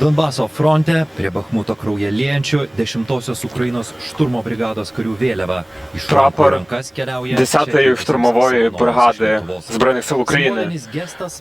Donbaso fronte prie Bachmuto kraują liejančių 10-osios Ukrainos šturmo brigados karių vėliava. Iš Прапор rankas keliauja 10-ї штурмової бригади Збройних сил України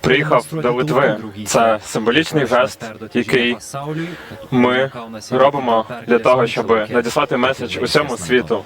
приїхав до Литви. Це символічний жест, який ми робимо для того, щоб надіслати меседж усьому світу,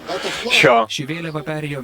що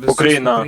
Україна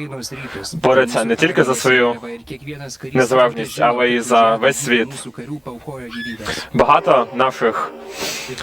бореться не тільки за свою незалежність, але й за весь світ. Багато наших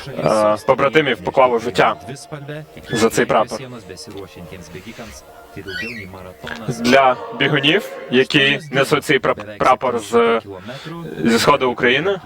е, побратимів поклало життя за цей прапор. для бігунів, які несуть цей прап- прапор з зі сходу України.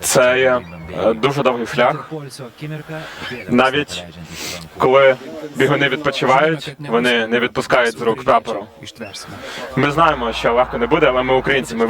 Це е, дуже довгий шлях. Навіть Коли бігуни відпочивають, вони не відпускають з рук прапору. Ми знаємо, що легко не буде, але ми українці, ми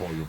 kojų.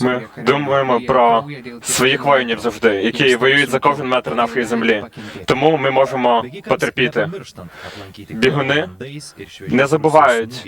Ми думаємо про своїх воїнів завжди, які воюють за кожен метр нашої землі. Тому ми можемо потерпіти. Бігуни не забувають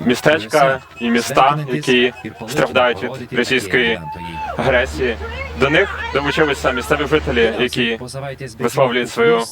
містечка і міста, які страждають від російської агресії. До них долучилися місцеві жителі, які висловлюють свою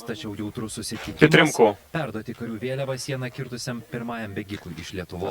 підтримку.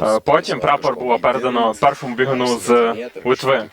Е. Потім прапор було передано першому бігуну з Литви.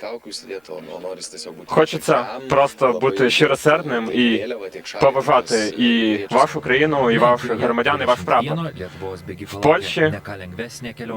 Хочеться просто бути щиросердним і поважати і вашу країну, і ваших громадян, і ваш прапор. В Польщі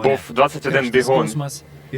Був 21 бігун.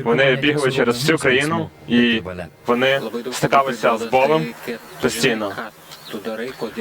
Вони бігли через всю країну і вони стикалися з болем постійно.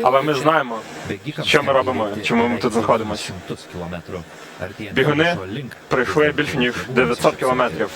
Але ми знаємо, що ми робимо, чому ми тут знаходимося. Бігуни пройшли більше ніж 900 кілометрів.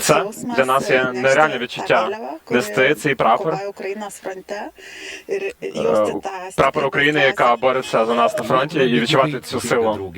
Це для нас є нереальне відчуття нести цей прапор. Е, Прапор України, яка бореться за нас на фронті, і відчувати цю силу.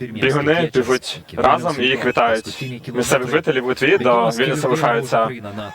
Бігуни біжуть разом і їх вітають. Місцеві жителі в Литві до Вільнюса лишаються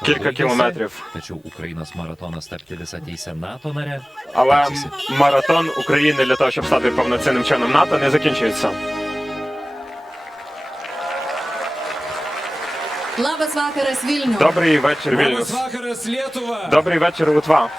кілька кілометрів. Але маратон України для того, щоб стати повноцінним членом НАТО, не закінчується. Labas vakaras Vilnius. Добрий вечір, Вільнюс. Добрий вечір, Литва.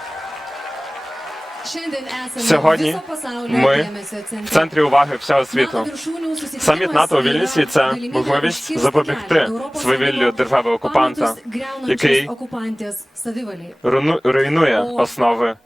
Сьогодні ми. В центрі уваги всього світу. Саміт НАТО у Вільнюсі це можливість запобігти свавіллю держави окупанта, який руйнує основи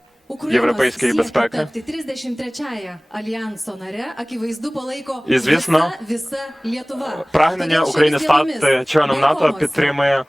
європейської безпеки. tapti 33-я альянсо наре, akivaizdu palaiko І, звісно, Прагнення України стати членом НАТО підтримує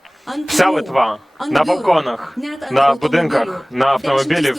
вся Литва. На балконах, на будинках, на автомобілів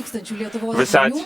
висять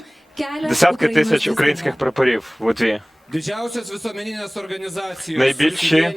десятки тисяч українських прапорів в Литві. Didžiausios visuomeninės organizacijos Найбільші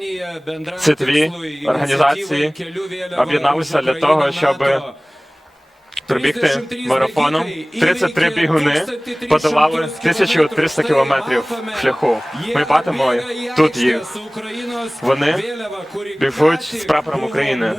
світові організації об'єдналися для того, щоб. Пробігти марафоном. бігуни, 33 бігуни 1300 подолали 1300 кілометрів шляху. Ми бачимо тут їх. Вони біжуть з прапором України.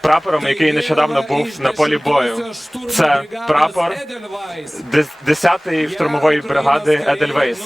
Прапором, який нещодавно був на полі бою. Це прапор дес- 10-ї штурмової бригади Едельвейс.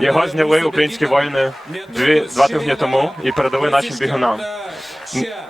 Його зняли українські воїни дві два тижні тому і передали нашим бігунам.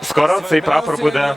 Скоро цей прапор буде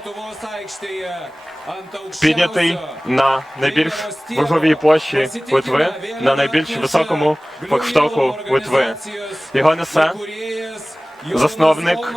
піднятий на найбільш важливій площі Литви, на найбільш високому флагштоку Литви. Його несе засновник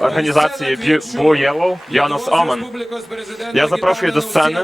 організації Blue Yellow Янус Оман. Я запрошую до сцени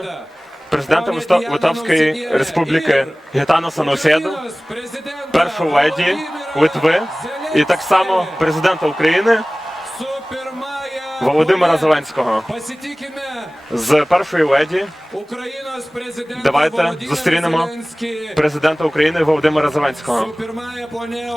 президента Литовської республіки Гітанаса Наусєду, першу леді Литви і так само президента України Володимира Зеленського. З першої леді Давайте зустрінемо президента України Володимира Зеленського.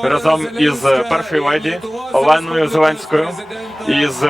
Разом із першою леді Оленою Зеленською і з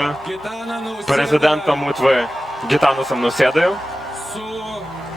президентом Литви Гітанусом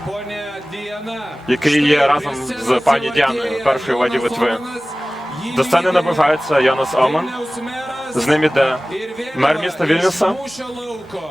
ponia який є разом з пані Діаною, першою леді Литви. До сцени наближається Янус Оман з ним іде мер міста Вільнюса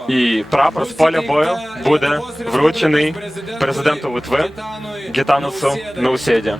і прапор з поля бою буде вручений президенту Литви Гітанусу Науседі.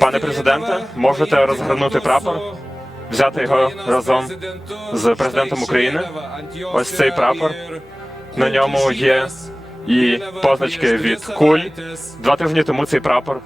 Пане президенте, можете розгорнути прапор, взяти його разом з президентом України. Ось цей прапор. На ньому є і позначки від куль. Два тижні тому цей прапор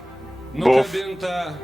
був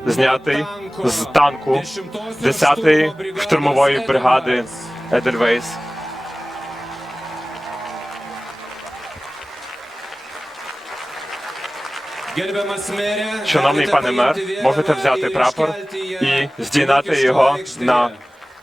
знятий з танку 10-ї 10-ї штурмової бригади. Едельвейс. Шановний пане мер, можете взяти прапор і здійнати його на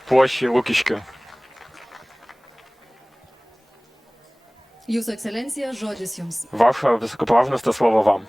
площі Лукішки. Jūsų ekscelencija, žodis jums. Ваша високоповажність слово вам.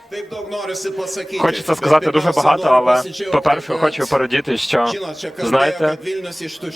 Хочеться сказати дуже багато, але по-перше, хочу порадіти, що знаєте,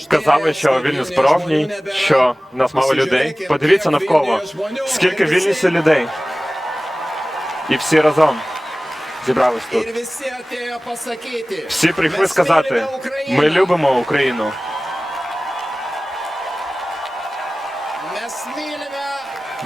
казали, що Вільнюс порожній, що в нас мало людей. Подивіться навколо, скільки в Вільнюсі людей. І всі разом зібрались тут. Всі прийшли сказати: ми любимо Україну.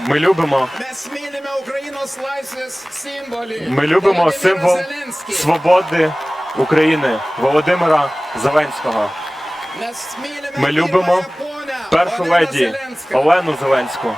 Ми любимо, ми любимо символ свободи України Володимира Зеленського. Ми любимо Першу леді. Олену Зеленську.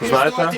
Знаєте,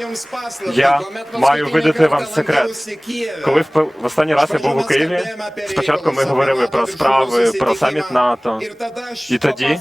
я маю видати вам секрет. Коли в останній раз я був у Києві, спочатку ми говорили про справи, про саміт НАТО. І тоді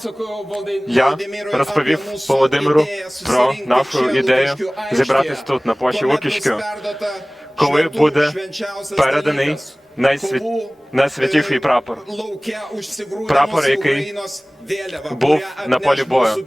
Я розповів Володимиру про нашу ідею зібратись тут, на площі perduota коли буде переданий Kovų, найсвятіший е, прапор. Прапор, який був на полі бою,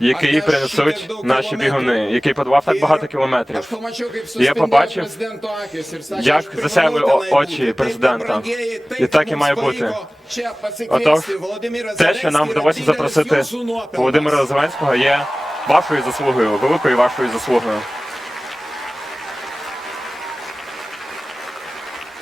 який принесуть наші бігуни, який подолав так багато кілометрів. Я побачив, як «Aš засяяли очі президента. І так і має бути. Отож, те, що нам вдалося запросити. Володимира Зеленського, є вашою заслугою, великою вашою заслугою.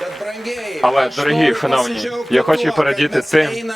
Bet, brangieji, Але, дорогі, шановні, я хочу передіти тим,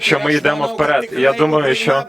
що ми йдемо вперед. І я думаю, що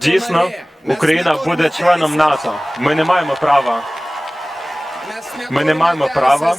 дійсно Україна буде членом НАТО. Ми не маємо права Ми не маємо права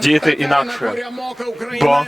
діяти інакше. Бо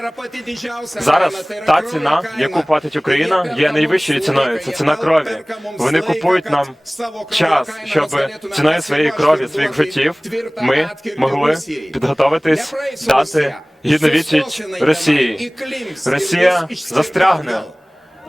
зараз та ціна, яку платить Україна, є найвищою ціною. Це ціна крові. Вони купують нам час, щоб ціною своєї крові, своїх життів, ми могли підготовитись дати гідну відсіч Росії. Росія застрягне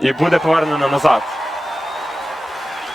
і буде повернена назад.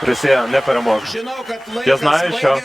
Росія не переможе. Я знаю, що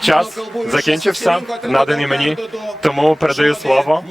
Час закінчився, наданий мені, тому передаю слово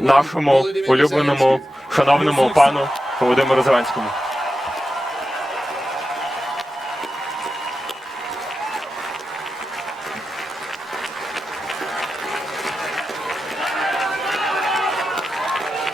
нашому улюбленому, шановному пану Володимиру Зеленському.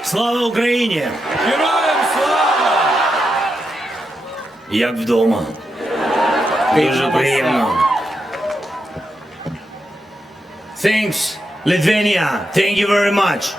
Слава Україні! Героям! Як вдома. Дуже приємно. Thanks, Lithuania. Thank you very much.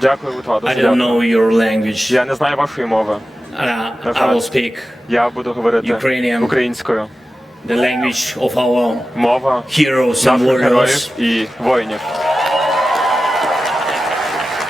Дякую, Литва. I don't дякую. know your language. Я не знаю вашої мови. Uh, I will speak Я буду говорити Ukrainian. українською. the language of our Мова heroes and наших warriors. героїв і воїнів. And of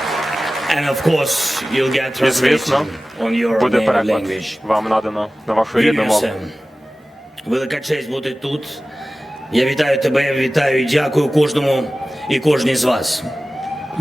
course, you'll get І, звісно, translation on your Буде переклад. language. Вам надано на вашу рідну мову. Велика честь бути тут. Я вітаю тебе, я вітаю і дякую кожному і кожній з вас.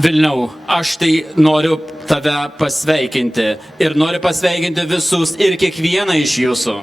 Vilniau, aš tai noriu tave pasveikinti ir noriu pasveikinti visus ir kiekvieną iš jūsų.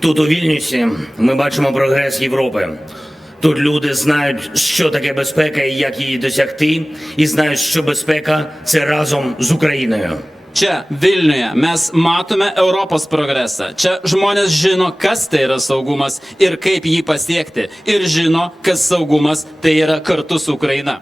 Тут у Вільнюсі ми бачимо прогрес Європи. Тут люди знають, що таке безпека і як її досягти, і знають, що безпека це разом з Україною. Čia, Vilniuje, mes matome Europos progresą. Čia žmonės žino, kas tai yra saugumas ir kaip jį pasiekti. Ir žino, kas saugumas tai yra kartu su Ukraina.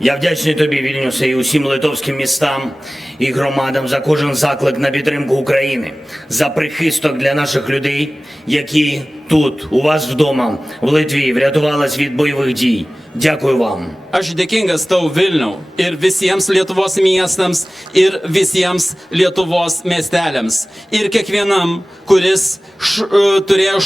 Я вдячний тобі, Вільнюсе, і усім литовським містам і громадам за кожен заклик на підтримку України, за прихисток для наших людей, які тут, у вас вдома, в Литві, врятувались від бойових дій. Дякую вам. Aš dėkingas tau Vilniau ir visiems Lietuvos miestams ir visiems Lietuvos miesteliams ir kiekvienam, kuris š, e, turėjo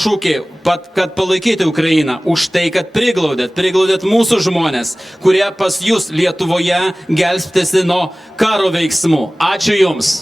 šūkį, pat, kad palaikyti Ukrainą, už tai, kad priglaudėt, priglaudėt mūsų žmonės, kurie pas jūs Lietuvoje gelbstėsi nuo karo veiksmų. Ačiū Jums.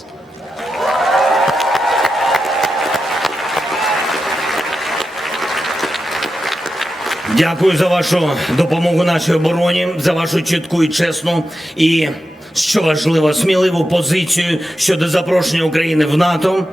Дякую за вашу допомогу нашій обороні, за вашу чітку і чесну і, що важливо, сміливу позицію щодо запрошення України в НАТО.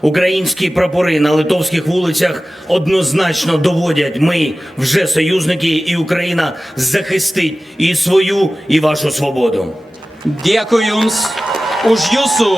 Українські прапори на литовських вулицях однозначно доводять, ми вже союзники, і Україна захистить і свою, і вашу свободу. Jums už Jūsų,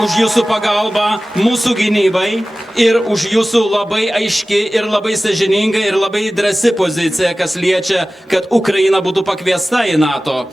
už Jūsų pagalbą mūsų gynybai ir už Jūsų labai aiški ir labai sažininga ir labai drąsi pozicija, kas liečia, kad Ukraina būtų pakviesta į NATO.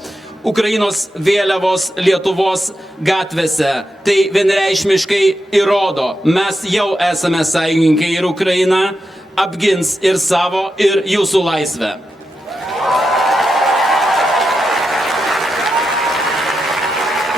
Ukrainos vėliavos Lietuvos gatvėse. Tai vienreišmiškai įrodo, mes jau esame sąjungininkai ir Ukraina apgins ir savo, ir jūsų laisvę.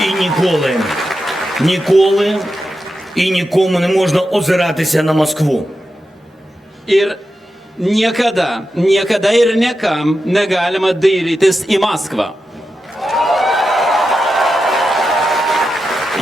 І ніколи, ніколи і нікому не можна озиратися на Москву. Ir niekada, niekada ir niekam negalima dairytis į Maskvą.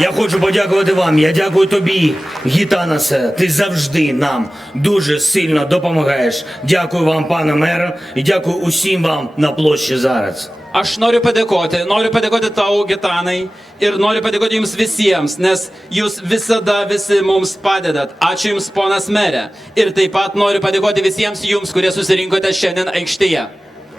Я хочу подякувати вам. Я дякую тобі, Гітанасе. Ти завжди нам дуже сильно допомагаєш. Дякую вам, пане мере, і дякую усім вам на площі зараз. Aš noriu padėkoti, noriu padėkoti tau, Gitanai, ir noriu padėkoti jums visiems, nes jūs visada visi mums padedat. Ačiū jums, ponas merė. Ir taip pat noriu padėkoti visiems jums, kurie susirinkote šiandien aikštėje.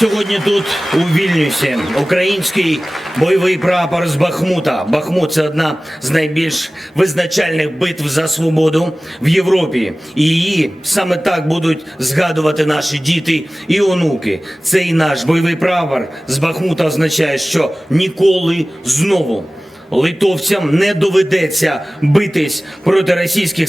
Сьогодні тут, у Вільнюсі, український бойовий прапор з Бахмута. Бахмут це одна з найбільш визначальних битв за свободу в Європі. І її саме так будуть згадувати наші діти і онуки. Цей наш бойовий прапор з Бахмута означає, що ніколи знову. Литовцям не доведеться битись проти російських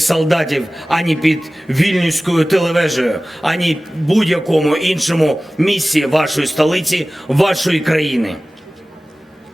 солдатів ані під вільнюською телевежею, ані будь-якому іншому місці вашої столиці, вашої країни.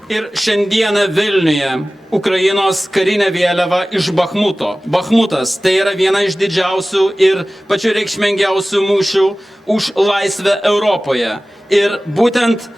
Ir šiandieną Vilniuje Ukrainos karinė vėliava iš Bahmuto. Bahmutas tai yra viena iš didžiausių ir pačių reikšmingiausių mūšių už laisvę Europoje. Ir būtent e,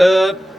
e,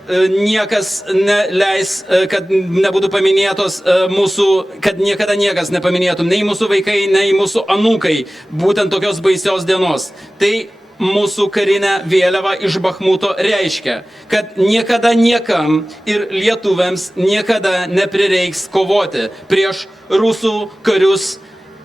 niekas neleis, e, kad nebūtų paminėtos e, mūsų, kad niekada niekas nepaminėtų, nei mūsų vaikai, nei mūsų anūkai, būtent tokios baisios dienos. Tai mūsų karinę vėliavą iš Bahmuto reiškia, kad niekada niekam ir lietuviams niekada neprireiks kovoti prieš rusų karius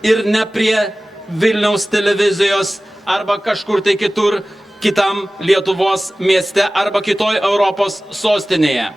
ir ne prie Vilniaus televizijos arba kažkur tai kitur kitam Lietuvos mieste arba kitoj Europos sostinėje.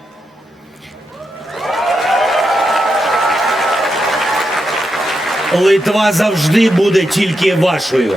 Литва завжди буде тільки вашою.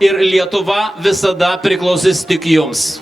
Ir Lietuva visada priklausys tik jums.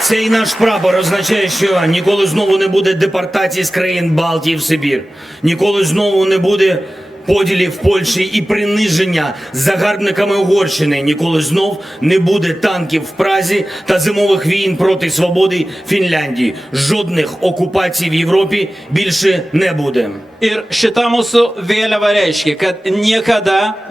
Цей наш прапор означає, що ніколи знову не буде депортації з країн Балтії в Сибір, ніколи знову не буде поділів Польщі і приниження загарбниками Угорщини. Ніколи знов не буде танків в Празі та зимових війн проти свободи Фінляндії. Жодних окупацій в Європі більше не буде. Ir šita mūsų vėliava reiškia, kad niekada,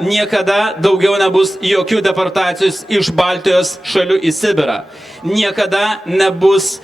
niekada daugiau nebus jokių deportacijos iš Baltijos šalių į Sibirą. Niekada nebus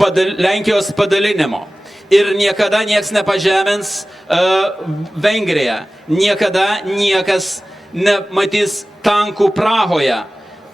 padal Lenkijos padalinimo. ir niekada nieks nepažemins e, uh, Vengriją, niekada niekas nematys tankų Prahoje,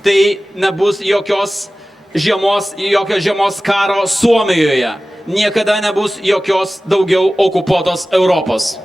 tai nebus jokios žiemos, jokio žiemos karo Suomijoje, niekada nebus jokios daugiau okupuotos Europos.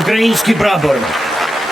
Ukraiński brabor.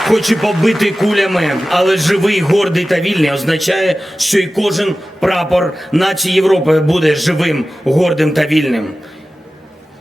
Хоч і побитий кулями, але живий, гордий та вільний, означає, що і кожен прапор нації Європи буде живим, гордим та вільним.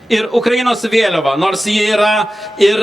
Ir Ukrainos vėliava, nors ji yra ir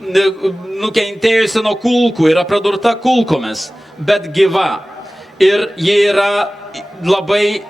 ne- nukentėjusi nuo kulkų, yra pradurta kulkomis, bet gyva. Ir ji yra labai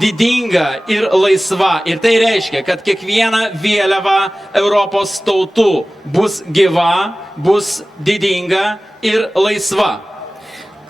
didinga ir laisva. Ir tai reiškia, kad kiekviena vėliava Europos tautų bus gyva, bus didinga ir laisva.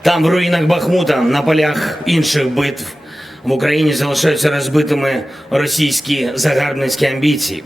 Там, в руїнах Бахмута, на полях інших битв в Україні залишаються розбитими російські загарбницькі амбіції.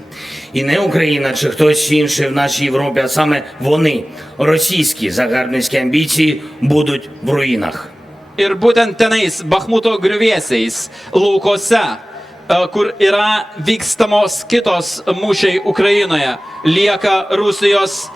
І не Україна чи хтось інший в нашій Європі, а саме вони, російські загарбницькі амбіції, будуть в руїнах. Ir būtent tenais, Bahmuto griuvėsiais, laukose, e, kur yra vykstamos kitos mūšiai Ukrainoje, lieka Rusijos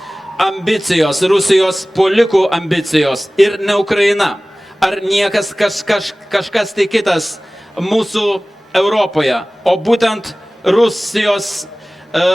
ambicijos, Rusijos polikų ambicijos ir ne Ukraina. Ar niekas kaž, kaž, kažkas tai kitas mūsų Europoje, o būtent Rusijos e,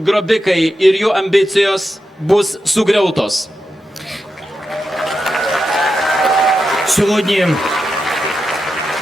grobikai ir jų ambicijos bus sugriautos. Сьогодні,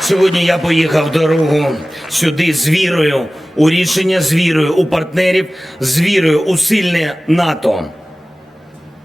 сьогодні я поїхав дорогу сюди з вірою у рішення, з вірою у партнерів, з вірою у сильне НАТО.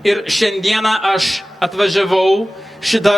Ir šiandieną aš atvažiavau šitą,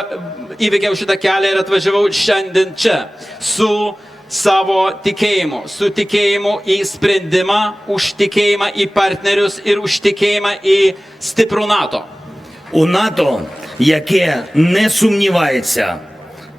įveikiau šitą kelią ir atvažiavau šiandien čia su savo tikėjimu, su tikėjimu į sprendimą, už tikėjimą į partnerius ir už tikėjimą į stiprų NATO. У НАТО, яке не сумнівається,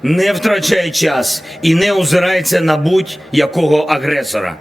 не втрачає час і не озирається на будь-якого агресора.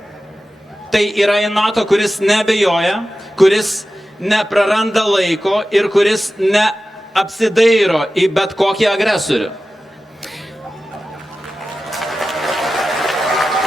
Tai yra į NATO, kuris nebejoja, kuris nepraranda laiko ir kuris neapsidairo į bet kokį agresorių.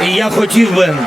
І я хотів би,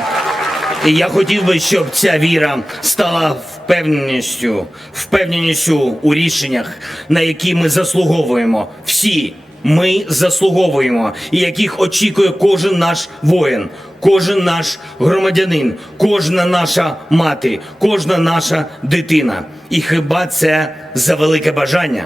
і я хотів би, щоб ця віра стала впевненістю, впевненістю у рішеннях, на які ми заслуговуємо. Всі ми заслуговуємо, і яких очікує кожен наш воїн, кожен наш громадянин, кожна наша мати, кожна наша дитина. І хіба це за велике бажання?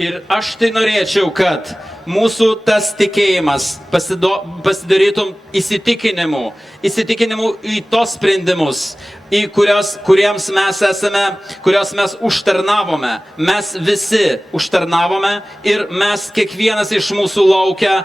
Ir aš tai norėčiau, kad mūsų tas tikėjimas pasido, pasidarytum įsitikinimu, įsitikinimu į tos sprendimus, į kurios, kuriems mes esame, kurios mes užtarnavome. Mes visi užtarnavome ir mes kiekvienas iš mūsų laukia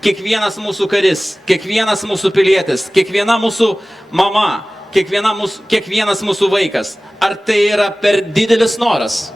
kiekvienas mūsų karis, kiekvienas mūsų pilietis, kiekviena mūsų mama, kiekviena mūsų, kiekvienas mūsų vaikas. Ar tai yra per didelis noras?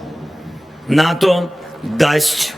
NATO дасть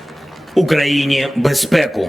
Україні безпеку.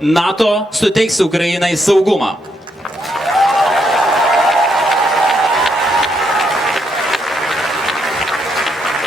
NATO suteiks Ukrainai saugumą.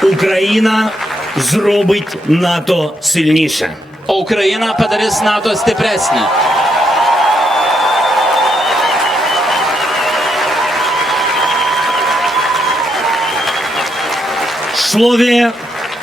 Україна зробить НАТО сильніше. O Ukraina padarys NATO stipresnį.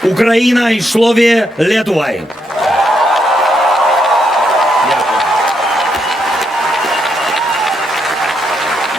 Україна і шлові Летувай.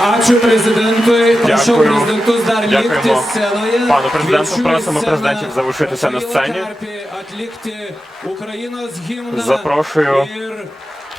Ačiū. Prašau Дякую. prezidentus dar likti пану президенту. Просимо президентів залишитися на сцені. Запрошую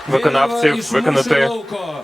виконавців виконати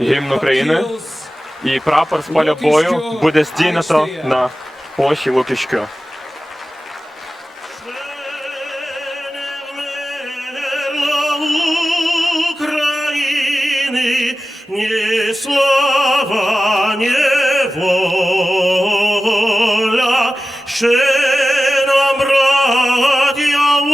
гімн України. І прапор з поля бою буде здійнято на площі Лукічки.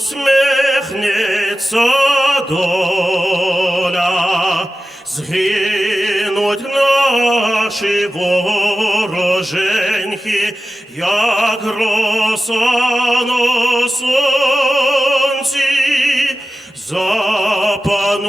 Усміхнеться доля. Згинуть наші вороженьки, як роса на сонці, запануєм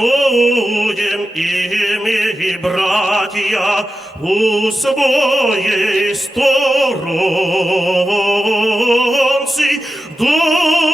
і ми, братія, у своїй сторонці,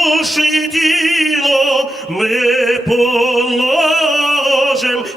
душі і тіло ми положим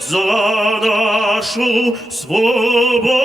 за нашу свободу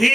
і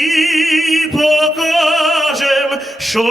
покажем, що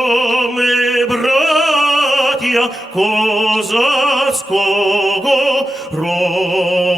ми братія козацького роду,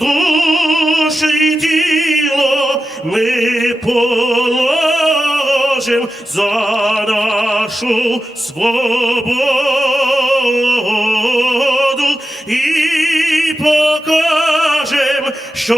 душі й тіло ми положим за нашу свободу і покажем, що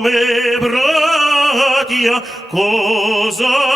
ми братія козацького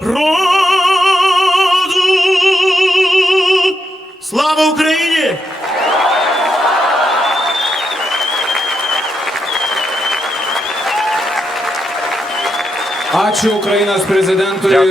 роду.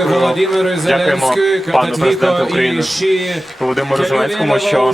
Дякуємо Зеленський, kad пану президенту atvyko į України šį Володимиру Зеленському, що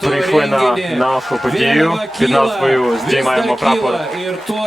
прийшли на нашу подію під назвою «Здіймаємо прапор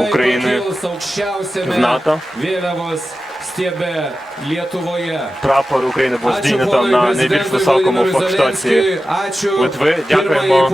України в НАТО». Прапор України був здійнято на найбільш високому флагштоці Литви. Дякуємо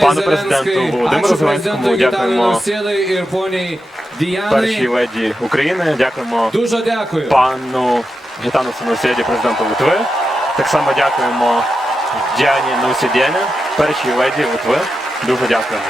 пану президенту Володимиру Зеленському, дякуємо Nausėdai першій леді України. Дякуємо Дуже дякую. пану Гітану Синусєді, президенту Литви. Так само дякуємо Діані Наусідєні, першій леді Литви. Дуже дякуємо.